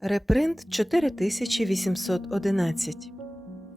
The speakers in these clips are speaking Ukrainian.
Репринт 4811.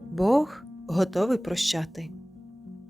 Бог готовий прощати.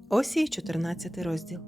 Осій 14 розділ.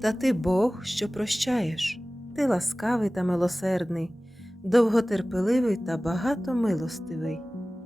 Та ти Бог, що прощаєш, ти ласкавий та милосердний, довготерпеливий та багатомилостивий.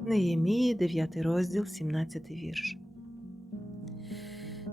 Неємії 9 розділ, 17 вірш.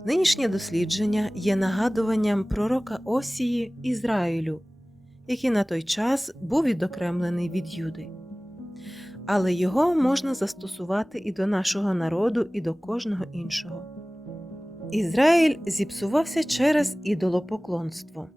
Нинішнє дослідження є нагадуванням пророка Осії Ізраїлю, який на той час був відокремлений від Юди. Але його можна застосувати і до нашого народу, і до кожного іншого. Ізраїль зіпсувався через ідолопоклонство.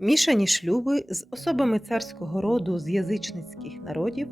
Мішані шлюби з особами царського роду з язичницьких народів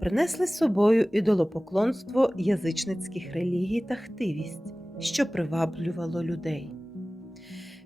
принесли з собою ідолопоклонство язичницьких релігій та хтивість, що приваблювало людей.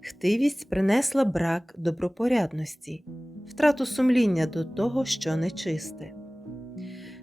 Хтивість принесла брак добропорядності, втрату сумління до того, що нечисте.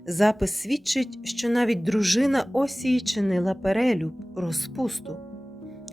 Запис свідчить, що навіть дружина Осії чинила перелюб, розпусту,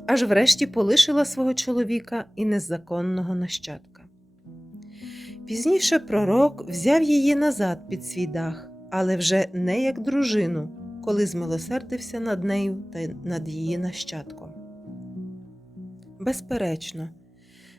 аж врешті полишила свого чоловіка і незаконного нащадка. Пізніше пророк взяв її назад під свій дах, але вже не як дружину, коли змилосердився над нею та над її нащадком. Безперечно,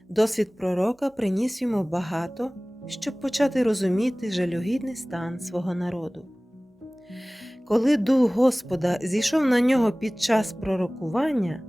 досвід пророка приніс йому багато, щоб почати розуміти жалюгідний стан свого народу. Коли дух Господа зійшов на нього під час пророкування,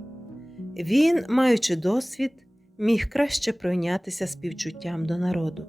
він, маючи досвід, міг краще пройнятися співчуттям до народу.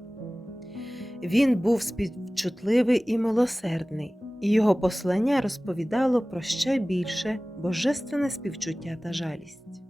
Він був співчутливий і милосердний, і його послання розповідало про ще більше божественне співчуття та жалість.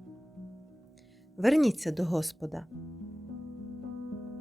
Верніться до Господа.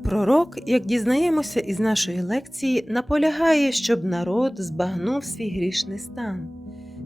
Пророк, як дізнаємося із нашої лекції, наполягає, щоб народ збагнув свій грішний стан,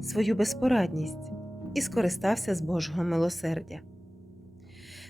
свою безпорадність і скористався з Божого милосердя.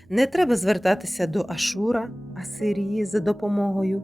Не треба звертатися до Ашура, Асирії за допомогою,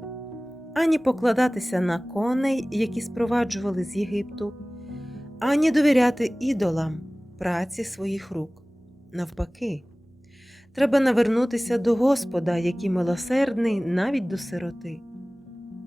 ані покладатися на коней, які спроваджували з Єгипту, ані довіряти ідолам праці своїх рук. Навпаки, треба навернутися до Господа, який милосердний навіть до сироти.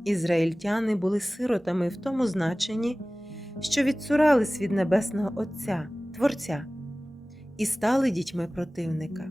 Ізраїльтяни були сиротами в тому значенні, що відсурались від Небесного Отця, Творця, і стали дітьми противника.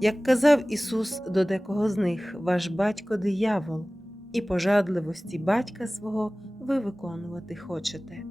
Як казав Ісус до декого з них, ваш батько диявол, і пожадливості батька свого ви виконувати хочете.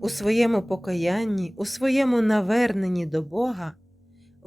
У своєму покаянні, у своєму наверненні до Бога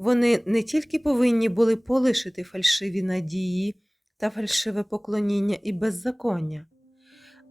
вони не тільки повинні були полишити фальшиві надії та фальшиве поклоніння і беззаконня,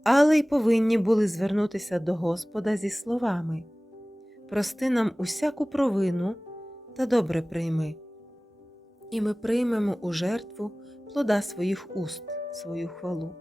але й повинні були звернутися до Господа зі словами Прости нам усяку провину та добре прийми, і ми приймемо у жертву плода своїх уст, свою хвалу.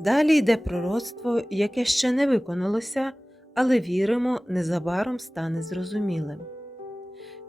Далі йде пророцтво, яке ще не виконалося, але віримо, незабаром стане зрозумілим.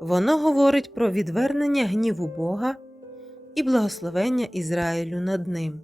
Воно говорить про відвернення гніву Бога і благословення Ізраїлю над ним.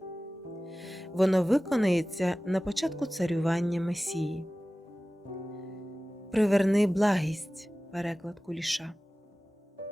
Воно виконається на початку царювання Месії. Приверни благість, переклад куліша.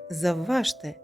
Завважте,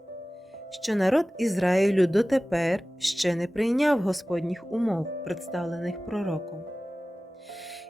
що народ Ізраїлю дотепер ще не прийняв Господніх умов, представлених пророком.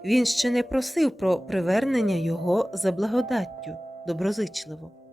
Він ще не просив про привернення його за благодаттю доброзичливо.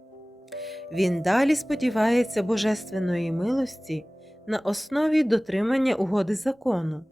Він далі сподівається божественної милості на основі дотримання угоди закону,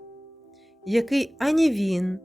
який ані він,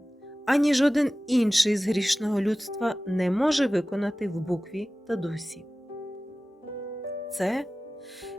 ані жоден інший з грішного людства не може виконати в букві та дусі. Це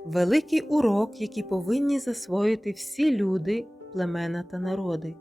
великий урок, який повинні засвоїти всі люди, племена та народи,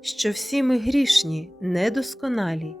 що всі ми грішні, недосконалі,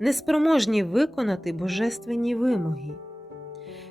неспроможні виконати божественні вимоги,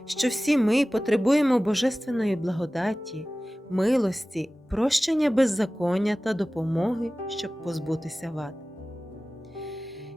що всі ми потребуємо божественної благодаті, милості, прощення беззаконня та допомоги, щоб позбутися вад.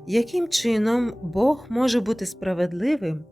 Яким чином Бог може бути справедливим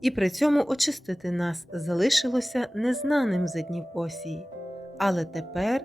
і при цьому очистити нас залишилося незнаним за днів осії, але тепер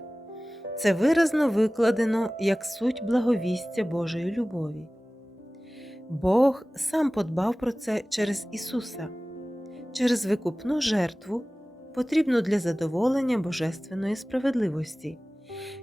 це виразно викладено як суть благовістя Божої любові. Бог сам подбав про це через Ісуса, через викупну жертву, потрібну для задоволення божественної справедливості,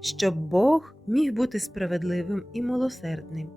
щоб Бог міг бути справедливим і милосердним,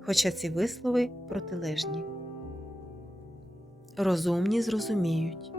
хоча ці вислови протилежні. Розумні зрозуміють.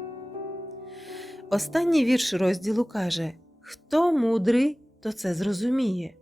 Останній вірш розділу каже Хто мудрий, то це зрозуміє,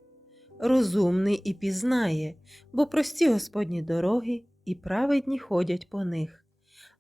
розумний і пізнає, бо прості Господні дороги і праведні ходять по них,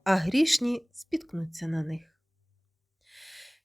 а грішні спіткнуться на них.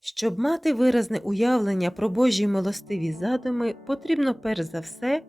Щоб мати виразне уявлення про Божі милостиві задуми, потрібно перш за все,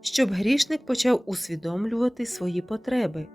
щоб грішник почав усвідомлювати свої потреби,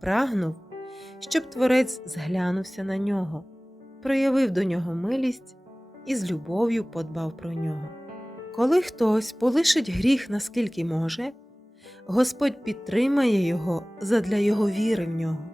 прагнув, щоб Творець зглянувся на нього, проявив до нього милість і з любов'ю подбав про нього. Коли хтось полишить гріх наскільки може, Господь підтримає його задля його віри в нього,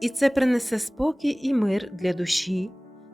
і це принесе спокій і мир для душі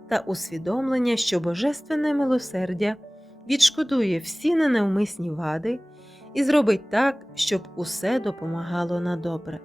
та усвідомлення, що Божественне милосердя відшкодує всі ненавмисні вади і зробить так, щоб усе допомагало на добре.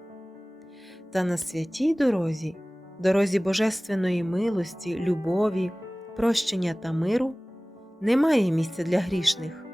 Та на святій дорозі, дорозі Божественної милості, любові, прощення та миру, немає місця для грішних,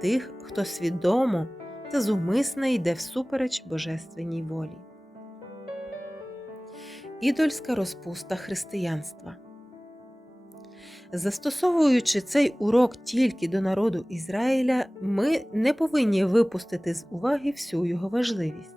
тих, хто свідомо та зумисне йде всупереч Божественній волі. Ідольська розпуста християнства. Застосовуючи цей урок тільки до народу Ізраїля, ми не повинні випустити з уваги всю його важливість.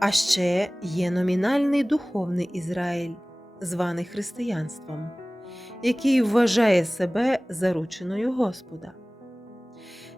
А ще є номінальний духовний Ізраїль, званий християнством, який вважає себе зарученою Господа.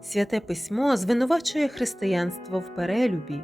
Святе письмо звинувачує християнство в перелюбі,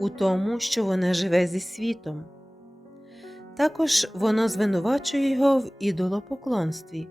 у тому, що воно живе зі світом. Також воно звинувачує його в ідолопоклонстві,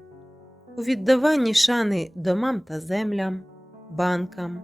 у віддаванні шани домам та землям, банкам,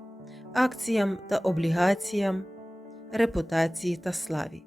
акціям та облігаціям, репутації та славі.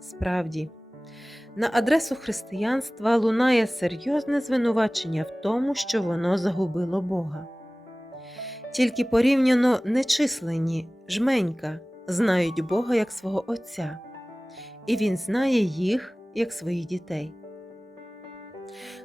Справді, на адресу християнства лунає серйозне звинувачення в тому, що воно загубило Бога. Тільки порівняно нечислені жменька знають Бога як свого Отця і Він знає їх як своїх дітей.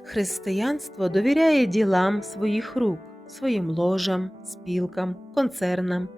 Християнство довіряє ділам своїх рук, своїм ложам, спілкам, концернам,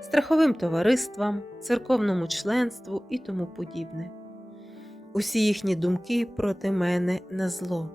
страховим товариствам, церковному членству і тому подібне. Усі їхні думки проти мене на зло.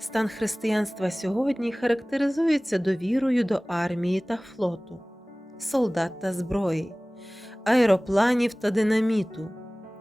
Стан християнства сьогодні характеризується довірою до армії та флоту, солдат та зброї, аеропланів та динаміту,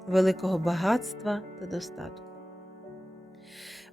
великого багатства та достатку.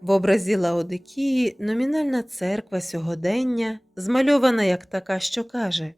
В образі Лаодикії номінальна церква сьогодення змальована як така, що каже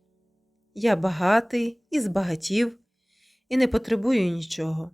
Я багатий і збагатів, і не потребую нічого.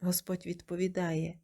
Господь відповідає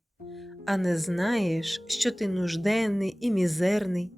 А не знаєш, що ти нужденний і мізерний,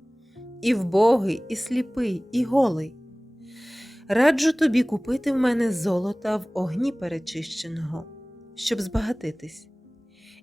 і вбогий, і сліпий, і голий. Раджу тобі купити в мене золота в огні перечищеного, щоб збагатитись,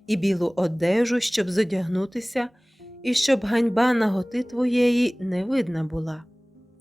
і білу одежу, щоб зодягнутися, і щоб ганьба наготи твоєї не видна була.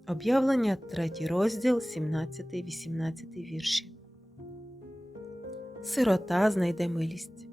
Об'явлення 3 розділ, 17, 18 вірші. Сирота знайде милість.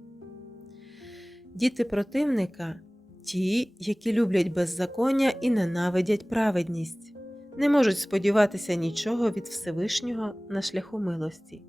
Діти противника ті, які люблять беззаконня і ненавидять праведність не можуть сподіватися нічого від Всевишнього на шляху милості.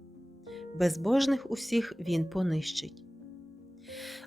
Безбожних усіх він понищить.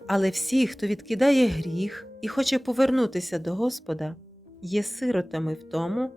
Але всі, хто відкидає гріх і хоче повернутися до Господа, є сиротами в тому,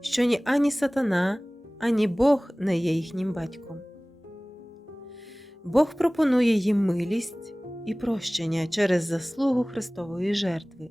що ні ані сатана, ані Бог не є їхнім батьком. Бог пропонує їм милість і прощення через заслугу Христової жертви.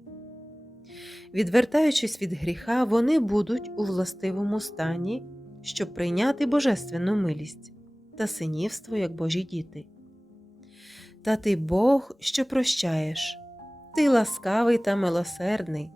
Відвертаючись від гріха, вони будуть у властивому стані, щоб прийняти божественну милість та синівство як Божі діти. Та ти Бог, що прощаєш, ти ласкавий та милосердний,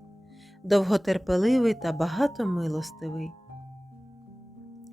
довготерпеливий та багатомилостивий.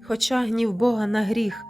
Хоча гнів Бога на гріх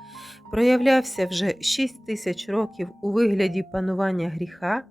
проявлявся вже шість тисяч років у вигляді панування гріха,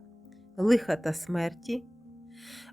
лиха та смерті.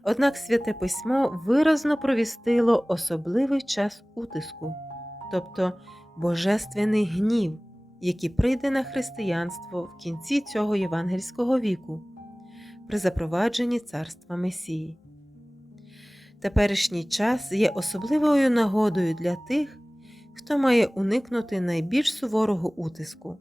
Однак святе письмо виразно провістило особливий час утиску, тобто божественний гнів, який прийде на християнство в кінці цього євангельського віку, при запровадженні царства Месії. Теперішній час є особливою нагодою для тих, хто має уникнути найбільш суворого утиску,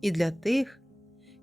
і для тих,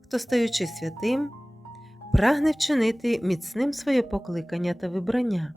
хто, стаючи святим, прагне вчинити міцним своє покликання та вибрання,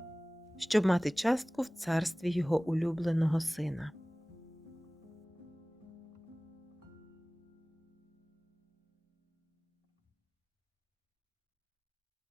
щоб мати частку в царстві його улюбленого сина.